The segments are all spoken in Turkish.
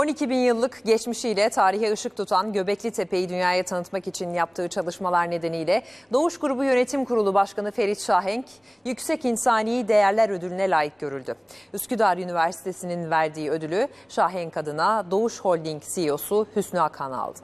12 bin yıllık geçmişiyle tarihe ışık tutan Göbekli Tepe'yi dünyaya tanıtmak için yaptığı çalışmalar nedeniyle Doğuş Grubu Yönetim Kurulu Başkanı Ferit Şahenk, Yüksek İnsani Değerler Ödülüne layık görüldü. Üsküdar Üniversitesi'nin verdiği ödülü Şahenk adına Doğuş Holding CEO'su Hüsnü Akan aldı.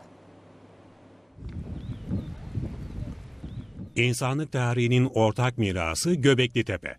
İnsanlık tarihinin ortak mirası Göbekli Tepe.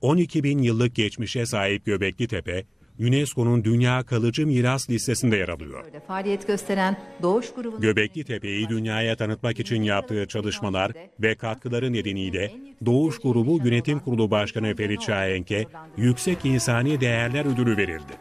12 bin yıllık geçmişe sahip Göbekli Tepe, UNESCO'nun Dünya Kalıcı Miras listesinde yer alıyor. Faaliyet gösteren Doğuş grubunun Göbekli Tepe'yi dünyaya tanıtmak için yaptığı çalışmalar ve katkıları nedeniyle Doğuş Grubu Yönetim Kurulu Başkanı Ferit Şahenk'e Yüksek İnsani Değerler Ödülü verildi.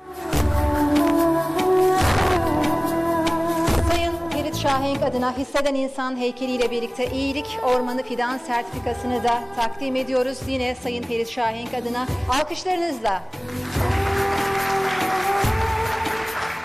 Şahenk adına hisseden insan heykeliyle birlikte iyilik ormanı fidan sertifikasını da takdim ediyoruz. Yine Sayın Ferit Şahenk adına alkışlarınızla.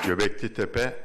Göbekli Tepe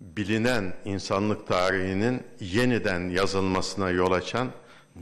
bilinen insanlık tarihinin yeniden yazılmasına yol açan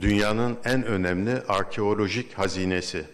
dünyanın en önemli arkeolojik hazinesi.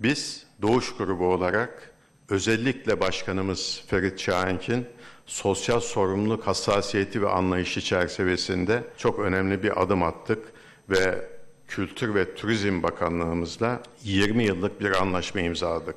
Biz Doğuş Grubu olarak özellikle başkanımız Ferit Şahenk'in sosyal sorumluluk hassasiyeti ve anlayışı çerçevesinde çok önemli bir adım attık ve Kültür ve Turizm Bakanlığımızla 20 yıllık bir anlaşma imzaladık.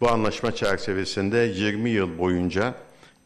Bu anlaşma çerçevesinde 20 yıl boyunca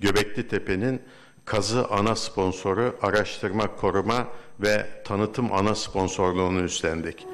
Göbekli Tepe'nin kazı ana sponsoru, araştırma, koruma ve tanıtım ana sponsorluğunu üstlendik.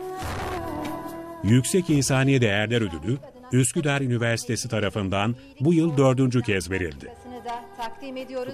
Yüksek İnsani Değerler Ödülü, Üsküdar Üniversitesi tarafından bu yıl dördüncü kez verildi.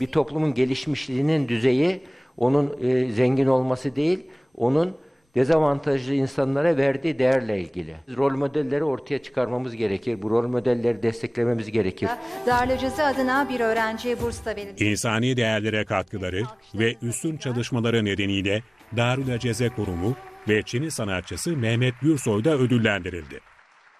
Bir toplumun gelişmişliğinin düzeyi onun e, zengin olması değil, onun dezavantajlı insanlara verdiği değerle ilgili. Rol modelleri ortaya çıkarmamız gerekir. Bu rol modelleri desteklememiz gerekir. Darülcüzü adına bir öğrenciye burs da verildi. İnsani değerlere katkıları ve üstün çalışmaları nedeniyle Darül Aceze Kurumu ve Çin'i sanatçısı Mehmet Gürsoy da ödüllendirildi.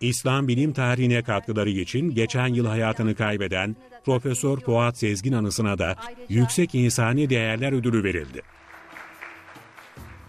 İslam bilim tarihine katkıları için geçen yıl hayatını kaybeden Profesör Fuat Sezgin anısına da Yüksek İnsani Değerler Ödülü verildi.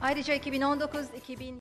Ayrıca 2019-2000